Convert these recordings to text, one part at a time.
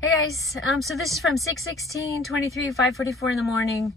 Hey guys, um, so this is from 616, 23, 544 in the morning.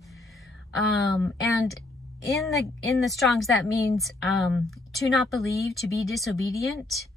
Um, and in the in the Strongs that means um, to not believe, to be disobedient,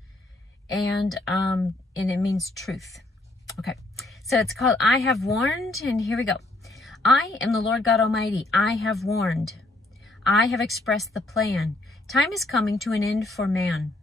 and um, and it means truth. Okay, so it's called I have warned, and here we go. I am the Lord God Almighty. I have warned. I have expressed the plan. Time is coming to an end for man.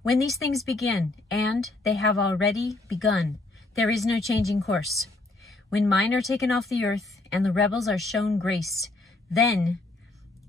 When these things begin, and they have already begun, there is no changing course. When mine are taken off the earth, and the rebels are shown grace, then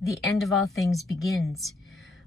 the end of all things begins.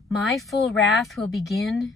My full wrath will begin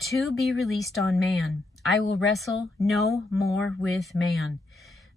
to be released on man. I will wrestle no more with man.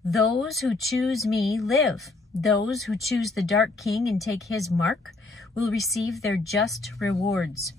Those who choose me live. Those who choose the dark king and take his mark will receive their just rewards.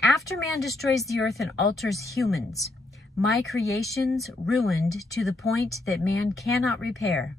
After man destroys the earth and alters humans, my creations ruined to the point that man cannot repair,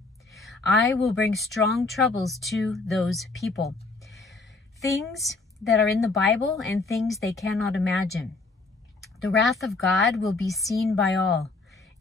I will bring strong troubles to those people. Things that are in the Bible and things they cannot imagine. The wrath of God will be seen by all,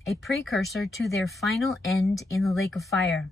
a precursor to their final end in the lake of fire.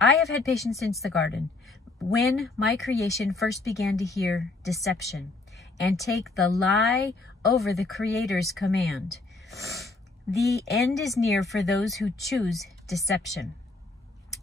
I have had patience since the garden, when my creation first began to hear deception and take the lie over the Creator's command. The end is near for those who choose deception.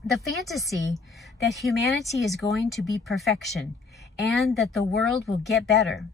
The fantasy that humanity is going to be perfection and that the world will get better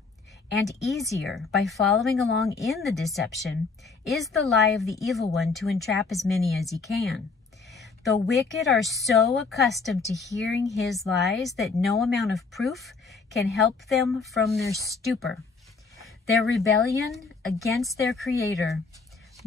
and easier by following along in the deception is the lie of the evil one to entrap as many as he can. The wicked are so accustomed to hearing his lies that no amount of proof can help them from their stupor. Their rebellion against their Creator,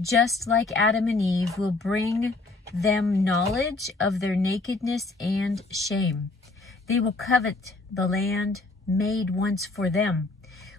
just like Adam and Eve, will bring them knowledge of their nakedness and shame. They will covet the land made once for them,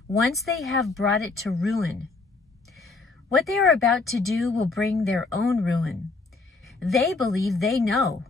once they have brought it to ruin. What they are about to do will bring their own ruin. They believe they know.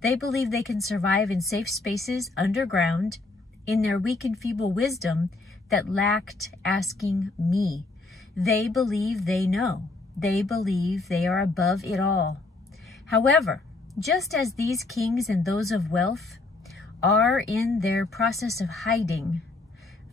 They believe they can survive in safe spaces underground. In their weak and feeble wisdom, that lacked asking me. They believe they know. They believe they are above it all. However, just as these kings and those of wealth are in their process of hiding,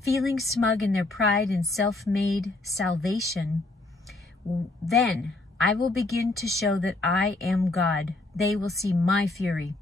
feeling smug in their pride and self-made salvation, then I will begin to show that I am God. They will see my fury.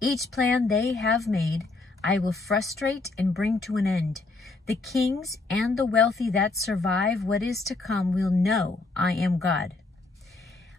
Each plan they have made, I will frustrate and bring to an end. The kings and the wealthy that survive what is to come will know I am God.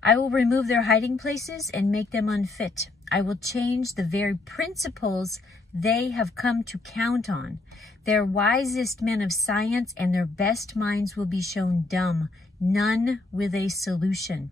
I will remove their hiding places and make them unfit. I will change the very principles they have come to count on. Their wisest men of science and their best minds will be shown dumb, none with a solution.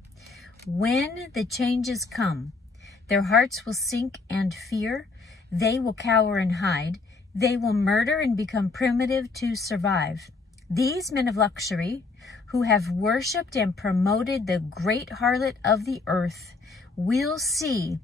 When the changes come, their hearts will sink and fear. They will cower and hide. They will murder and become primitive to survive. These men of luxury, who have worshipped and promoted the great harlot of the earth, will see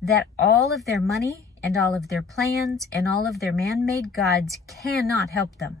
that all of their money and all of their plans and all of their man-made gods cannot help them.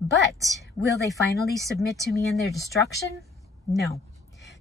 But will they finally submit to me in their destruction? No.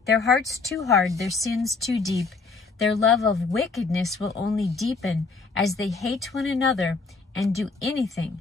Their hearts too hard, their sins too deep, their love of wickedness will only deepen as they hate one another and do anything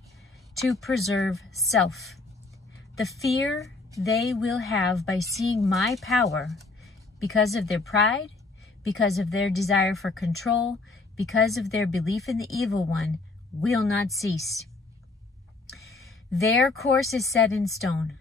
to preserve self. The fear they will have by seeing my power because of their pride, because of their desire for control, because of their belief in the evil one, will not cease. Their course is set in stone.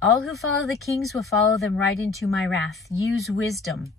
All who follow the kings will follow them right into my wrath. Use wisdom.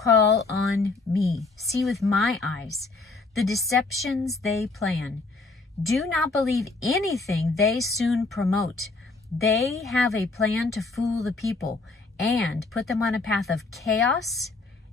Call on me. See with my eyes the deceptions they plan. Do not believe anything they soon promote. They have a plan to fool the people and put them on a path of chaos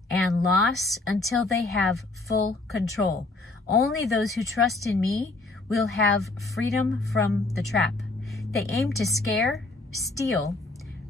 and loss until they have full control. Only those who trust in me will have freedom from the trap. They aim to scare, steal,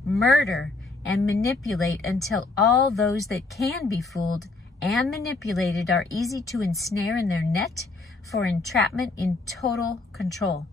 murder, and manipulate until all those that can be fooled and manipulated are easy to ensnare in their net for entrapment in total control.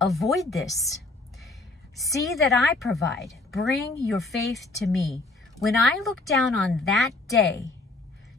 Avoid this. See that I provide. Bring your faith to me. When I look down on that day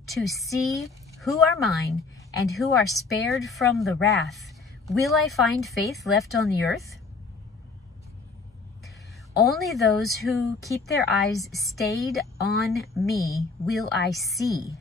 to see who are mine and who are spared from the wrath, will I find faith left on the earth? Only those who keep their eyes stayed on me will I see.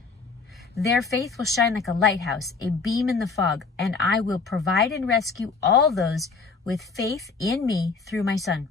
Their faith will shine like a lighthouse, a beam in the fog, and I will provide and rescue all those with faith in me through my Son.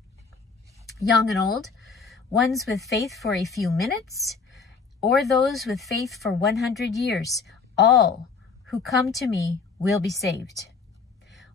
Young and old, ones with faith for a few minutes, or those with faith for 100 years, all who come to me will be saved.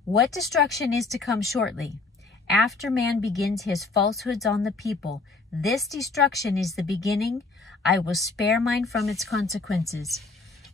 What destruction is to come shortly? After man begins his falsehoods on the people, this destruction is the beginning. I will spare mine from its consequences.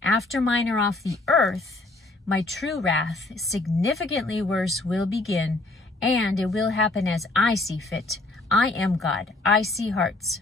After mine are off the earth, my true wrath, significantly worse, will begin, and it will happen as I see fit. I am God. I see hearts.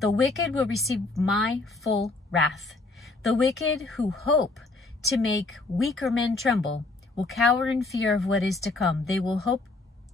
The wicked will receive my full wrath. The wicked who hope to make weaker men tremble will cower in fear of what is to come. They will hope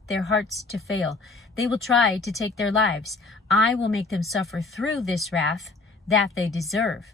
their hearts to fail. They will try to take their lives. I will make them suffer through this wrath that they deserve.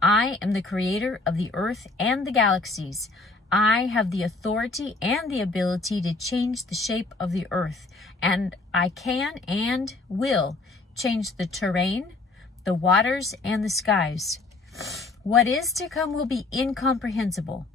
I am the creator of the earth and the galaxies. I have the authority and the ability to change the shape of the earth, and I can and will change the terrain, the waters, and the skies. What is to come will be incomprehensible.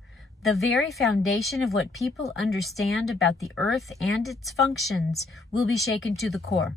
The very foundation of what people understand about the earth and its functions will be shaken to the core.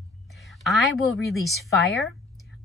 I will release fire,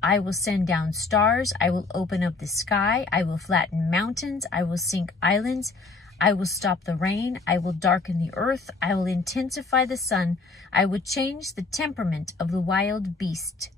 I will send down stars. I will open up the sky. I will flatten mountains. I will sink islands. I will stop the rain. I will darken the earth. I will intensify the sun. I will change the temperament of the wild beast.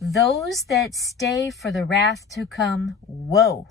Those that stay for the wrath to come, woe!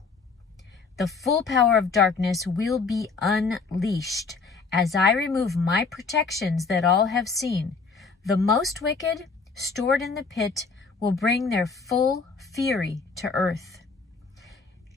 The full power of darkness will be unleashed as I remove my protections that all have seen. The most wicked, stored in the pit, will bring their full fury to earth,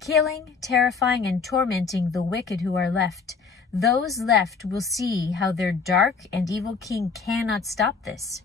killing, terrifying, and tormenting the wicked who are left. Those left will see how their dark and evil king cannot stop this.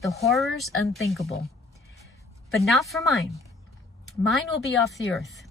The horrors unthinkable. But not for mine. Mine will be off the earth.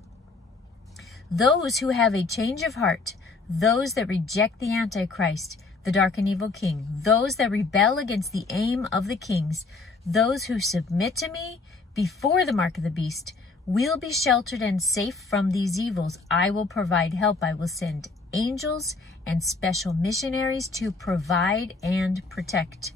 Those who have a change of heart, those that reject the Antichrist, the dark and evil king, those that rebel against the aim of the kings, those who submit to me before the mark of the beast will be sheltered and safe from these evils. I will provide help. I will send angels and special missionaries to provide and protect.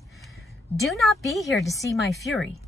Do not be here to see my fury.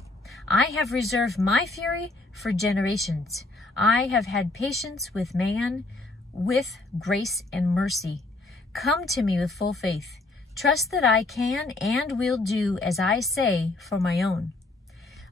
I have reserved my fury for generations. I have had patience with man, with grace and mercy. Come to me with full faith. Trust that I can and will do as I say for my own.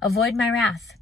Avoid my wrath.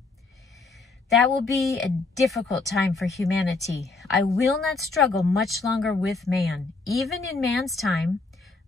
That will be a difficult time for humanity. I will not struggle much longer with man. Even in man's time,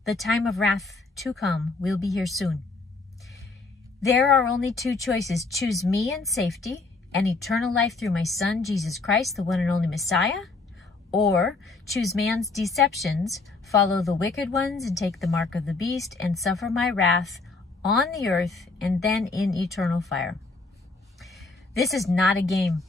the time of wrath to come will be here soon. There are only two choices. Choose me in safety and eternal life through my Son, Jesus Christ, the one and only Messiah, or choose man's deceptions, follow the wicked ones, and take the mark of the beast, and suffer my wrath on the earth and then in eternal fire. This is not a game.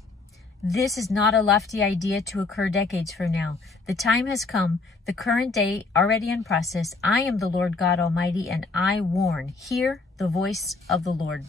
This is not a lofty idea to occur decades from now. The time has come, the current day already in process. I am the Lord God Almighty, and I warn. Hear the voice of the Lord.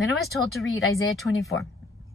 Then I was told to read Isaiah 24.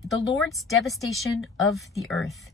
The Lord's devastation of the earth.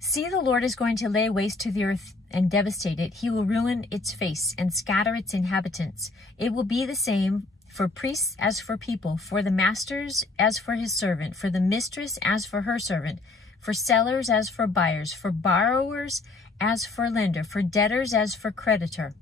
See, the Lord is going to lay waste to the earth and devastate it. He will ruin its face and scatter its inhabitants. It will be the same for priests as for people, for the masters as for his servant, for the mistress as for her servant, for sellers as for buyers, for borrowers as for lender, for debtors as for creditor.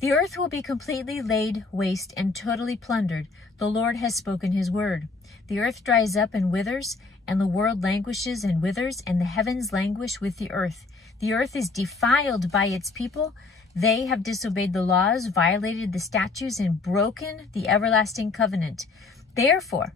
The earth will be completely laid waste and totally plundered. The Lord has spoken his word. The earth dries up and withers, and the world languishes and withers, and the heavens languish with the earth. The earth is defiled by its people. They have disobeyed the laws, violated the statutes, and broken the everlasting covenant. Therefore,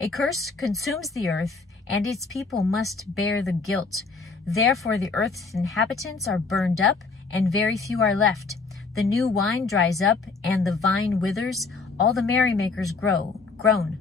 a curse consumes the earth, and its people must bear the guilt. Therefore, the earth's inhabitants are burned up, and very few are left. The new wine dries up, and the vine withers. All the merrymakers grow, groan.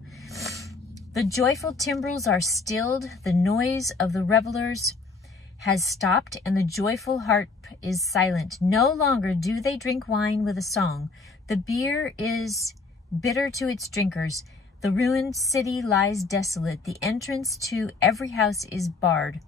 The joyful timbrels are stilled, the noise of the revelers has stopped, and the joyful harp is silent. No longer do they drink wine with a song. The beer is bitter to its drinkers. The ruined city lies desolate. The entrance to every house is barred.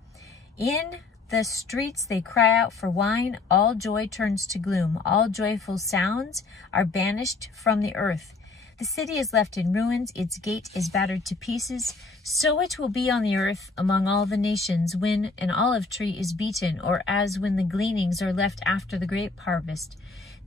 In the streets they cry out for wine. All joy turns to gloom. All joyful sounds are banished from the earth. The city is left in ruins. Its gate is battered to pieces. So it will be on the earth among all the nations when an olive tree is beaten, or as when the gleanings are left after the grape harvest.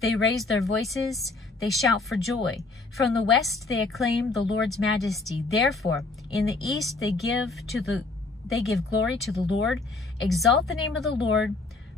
They raise their voices, they shout for joy. From the west they acclaim the Lord's majesty. Therefore, in the east they give to the they give glory to the Lord. Exalt the name of the Lord,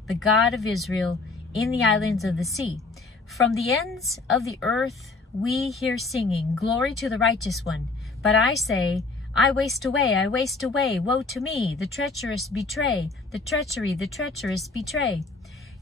the God of Israel, in the islands of the sea. From the ends of the earth we hear singing, Glory to the righteous one. But I say, I waste away, I waste away, woe to me, the treacherous betray, the treachery, the treacherous betray.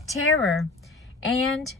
Terror and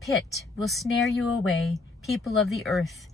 pit will snare you away, people of the earth.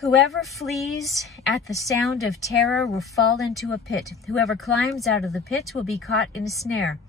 Whoever flees at the sound of terror will fall into a pit. Whoever climbs out of the pit will be caught in a snare.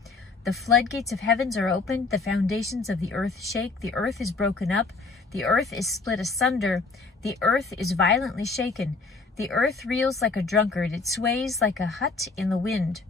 The floodgates of heavens are opened, the foundations of the earth shake, the earth is broken up, the earth is split asunder, the earth is violently shaken. The earth reels like a drunkard, it sways like a hut in the wind.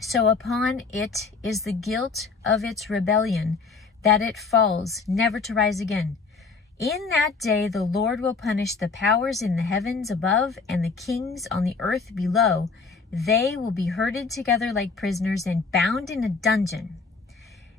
So upon it is the guilt of its rebellion that it falls, never to rise again. In that day the Lord will punish the powers in the heavens above and the kings on the earth below. They will be herded together like prisoners and bound in a dungeon.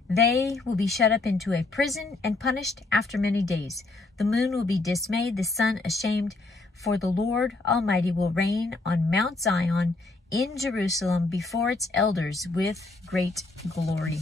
They will be shut up into a prison and punished after many days. The moon will be dismayed, the sun ashamed, for the Lord Almighty will reign on Mount Zion in Jerusalem before its elders with great glory.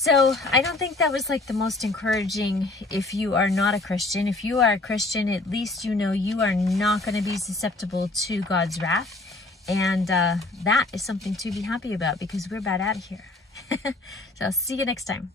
So I don't think that was like the most encouraging if you are not a Christian. If you are a Christian, at least you know you are not going to be susceptible to God's wrath. And uh, that is something to be happy about because we're about out of here. so I'll see you next time.